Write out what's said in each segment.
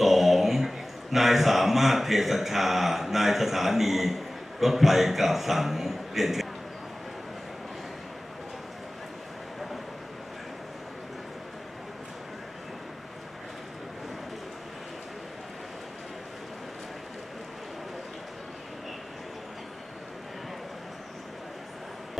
สองนายสามารถเทศชา นายสถานี รถไฟกระสังเรียนค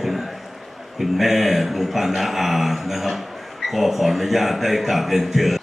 ุณคุณแม่ลุงปานาอานะครับ ก็ขออนุญาตได้กราบเรียนเชิญ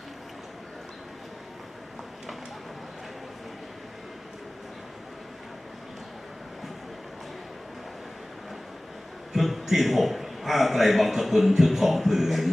ชุ ดที่หกผ้าไตรบางสกุลชุดสองผืน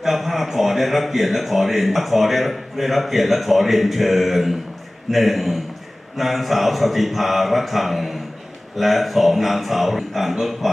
เจ้าภาพขอได้รับเกียรติและขอเรียนขอได้ได้รับเกียรติและขอเรียนเชิญหนึ่งนางสาวสติภาระคัง และสองนางสาวการรถไฟ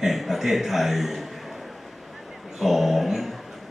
แห่งประเทศไทยสอง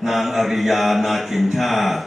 นางอริยานาจินชาติ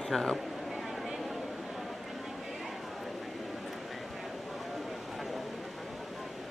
คครับ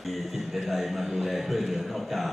มีสิ่งใดๆมาดูแลช่วยเหลือนอกจาก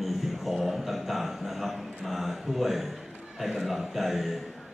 มีสิ่งของต่างๆนะครับ มาช่วยให้กำลังใจ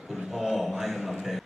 คุณพ่อมาให้กำลังใจ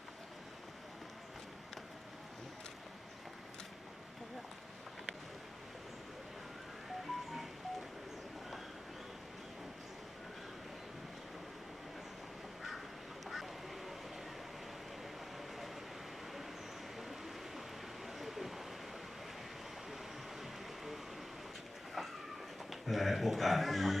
และโอกาสนี้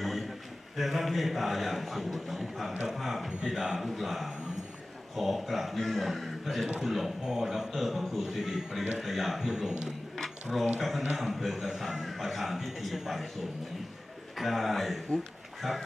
ได้รับเมตตาอย่างสูงทางเจ้าภาพผู้ธิดาลูกหลาน ขอกราบนิมนต์พระเดชพระคุณหลวงพ่อดรพระครูสิริปริยัตยาพิรมรองเจ้าคณะอำเภอกระสังประธานพิธีฝ่ายสงฆ์ได้ครับ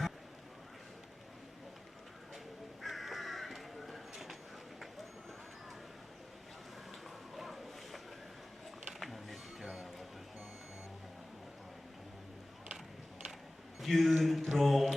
ยืนตรง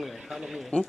เหนื่อยเขาลงมืออืม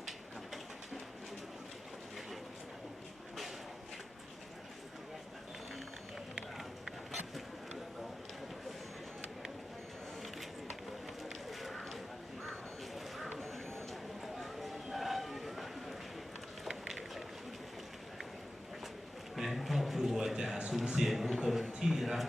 แม้ครอบครัวจะสูญเสียบุคคลที่รัก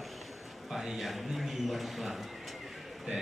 ไปอย่างไม่มีวันกลับ แต่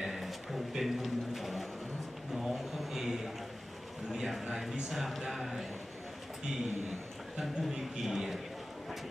คงเป็นบุญของน้องเขาเอง หรืออย่างไรไม่ทราบได้ที่ท่านผู้มีเกียรติ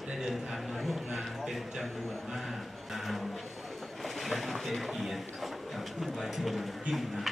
ได้เดินทางมาร่วมงานเป็นจำนวนมากตามและเป็นเกียรติกับผู้วายชนยิ่งนัก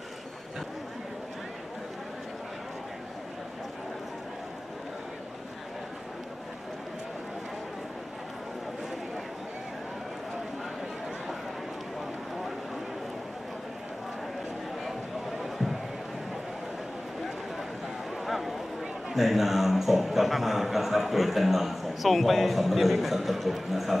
ในนามของเจ้าภาพนะครับโดยการนำของส่งสมเด็จสัตตุนะครับ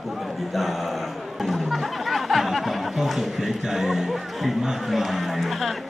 ผู้เป็นบิดาความเข้อสุขเสียใจที่มากมาย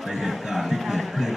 ในเหตุการณ์ที่เกิดขึ้น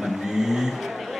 วันนี้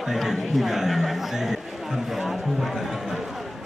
ได้เห็นผู้ใหญ่ได้เห็นท่านรองผู้ว่าการจังหวัด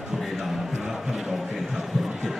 บุรีรัมย์และท่านรองเกณฑ์ขับผลกิจ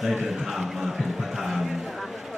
ได้เดินทางมาเป็นประธาน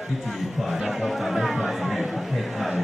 พิธีฝ่ายและการรถไฟแห่งประเทศไทย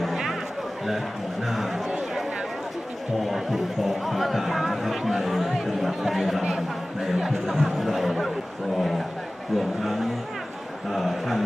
และหัวหน้า พอถูกกองต่างๆนะครับในจังหวัดบุรีรัมย์ในอำเภอละของเราก็รวมทั้งท่าน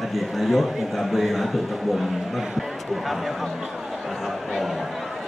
อดีตนายกองค์การบริหารส่วนตำบลบ้านปูตามนะครับก็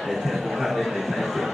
ได้เชิญทุกท่านได้ไปใช้เสียง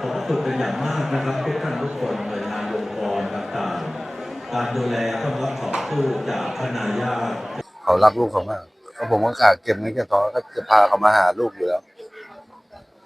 ขอบคุณเป็นอย่างมากนะครับทุกท่านทุกคนหน่วยงานองค์กรต่างๆ การดูแลต้องรับขอบสู้จากคณะญาติเขารักลูกเขามากก็ผมก็กะเก็บเงินเก็บทองก็จะพาเขามาหาลูกอยู่แล้ว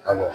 ครับผม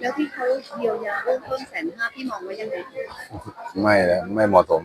แล้วที่เขาเยียวยาเบื้องต้นแสนห้าพี่มองว่ายังไงไม่แล้วไม่เหมาะสม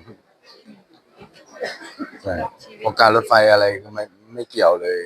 ใช่เพราะการรถไฟอะไรก็ไม่ไม่เกี่ยวเลย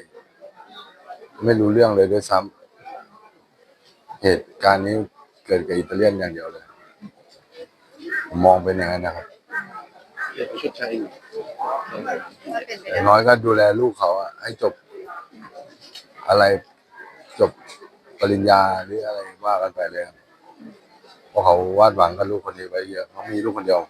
ไม่รู้เรื่องเลยด้วยซ้ำเหตุการณ์นี้เกิดกับอิตาเลียนอย่างเดียวเลยผมมองเป็นอย่างนั้นนะครับว่าเป็นไปอได้ย่างน้อยก็ดูแลลูกเขาอะให้จบอะไรจบ ปริญญาหรืออะไรว่ากันไปเลยครับเพราะเขาวาดหวังกับลูกคนนี้ไว้เยอะเขามีลูกคนเดียว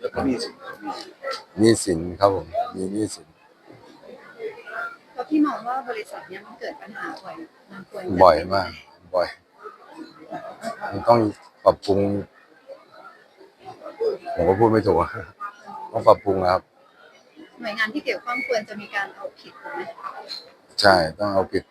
แล้วก็มีสินหนี้สินครับผม มีหนี้สินเพราะพี่มองว่าบริษัทเนี้ยมันเกิดปัญหาบ่อยมันควรจะบ่อยมาก บ่อย มันต้องปรับปรุง ผมก็พูดไม่ถูกต้องปรับปรุงนะครับ หน่วยงานที่เกี่ยวข้องควรจะมีการเอาผิดถูกไหม ใช่ต้องเอาผิด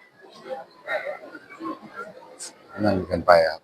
นั่นเกินไปครับ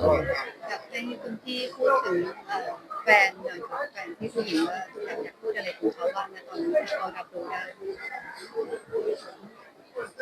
ครับผมอยากให้คุณพี่พูดถึงเอ่อแฟนหน่อยค่ะแฟนที่ผู้หญิงว่าอยากอยากพูดอะไรกับเขาบ้างนะตอนนี้ที่เขารับรู้ได้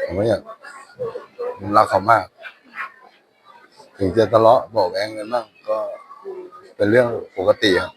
ผมก็อยากผมรักเขามาก ถึงจะทะเลาะเบอกแองกันบ้างก็เป็นเรื่องปกติครับ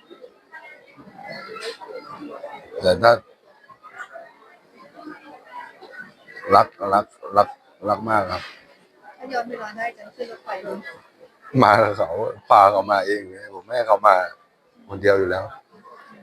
แต่ถ้า รักรักรักรักมากครับถ้า ย้อนเวลาได้จะขึ้นรถไฟเลยมาเขาพาเขามาเองเลยผมไม่ให้เขามาคนเดียวอยู่แล้ว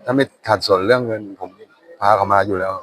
ถ้าไม่ขัดสนเรื่องเงิน ผมพาเขามาอยู่แล้ว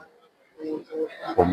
ผม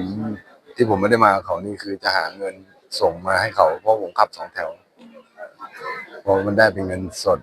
ที่ผมไม่ได้มาเขานี่คือจะหาเงินส่งมาให้เขาเพราะผมขับสองแถวเพราะมันได้เป็นเงินสด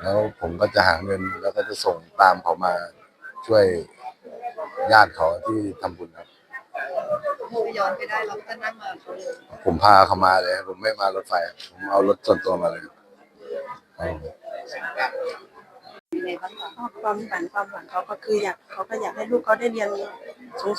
แล้วผมก็จะหาเงินแล้วก็จะส่งตามเขามาช่วยญาติเขาที่ทำบุญครับ ถ้าย้อนไปได้เราก็จะนั่งมากับเขาเลยผมพาเขามาเลย ผมไม่มารถไฟ ผมเอารถส่วนตัวมาเลยครับยังไงบ้างคะก็ความฝันความหวังเขาก็คืออยากเขาก็อยากให้ลูกเขาได้เรียน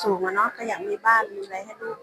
สูงๆอะเนาะก็อยากมีบ้านมีอะไรให้ลูก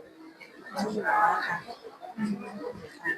ที่อยู่อะค่ะค่ะ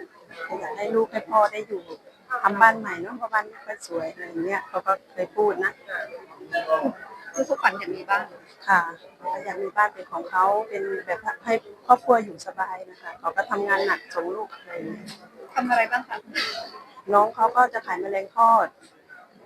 ก็อยากให้ลูกให้พ่อได้อยู่ทำบ้านใหม่เนาะเพราะบ้านไม่ค่อยสวยอะไรอย่างเงี้ยเขาก็เคยพูดนะ คือทุกฝันอยากมีบ้านค่ะเขาก็อยากมีบ้านเป็นของเขาเป็นแบบให้ครอบครัวอยู่สบายนะคะเขาก็ทำงานหนักส่งลูกอะไรอย่างเงี้ยทำอะไรบ้างคะน้องเขาก็จะขายแมลงทอด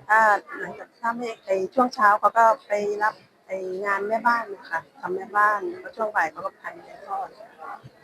ถ้าหลังจากถ้าไม่ไอช่วงเช้าเขาก็ไปรับไองานแม่บ้านนะคะทำแม่บ้านแล้วก็ช่วงบ่ายเขาก็ขายแมลงทอด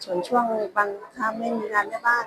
ส่วนช่วงบางถ้าไม่มีงานแม่บ้าน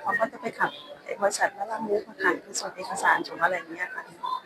เขาก็จะไปขับไอ้บริษัทแล้วละมุกอะค่ะคือส่งเอกสารส่งอะไรอย่างเงี้ยค่ะ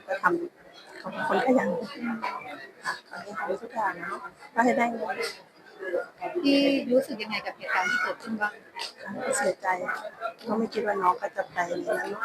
ก็ทำเขาเป็นคนขยันค่ะเขาจะทำทุกอย่างเนาะก็ให้ได้เงินที่รู้สึกยังไงกับเหตุการณ์ที่เกิดขึ้นบ้างก็เสียใจก็ไม่คิดว่าน้องก็จะไปในนั้นเนาะ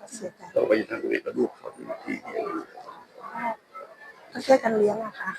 ก็เสียใจเราไปทำเองกับลูกเขาที่ที่ที่ก็ช่วยกันเลี้ยงอะค่ะ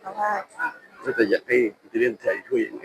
เพราะว่าก็จะอยากให้อิเลียนไทยช่วยยังไง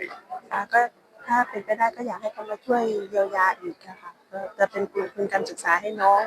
ก็ถ้าเป็นไปได้ก็อยากให้เขามาช่วยเยียวยาอีกอะค่ะจะเป็นทุนการศึกษาให้น้อง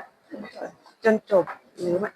จนจบหรือไม่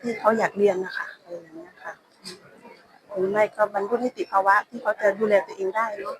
ที่เขาอยากเรียนนะคะอะไรอย่างเงี้ยค่ะหรือไม่ก็บรรลุนิติภาวะที่เขาจะดูแลตัวเองได้เนาะ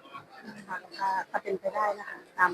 ค่ะถ้าถ้าเป็นไปได้นะคะ ตาม